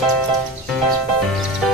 Música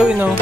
Joey know.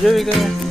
Joey, go.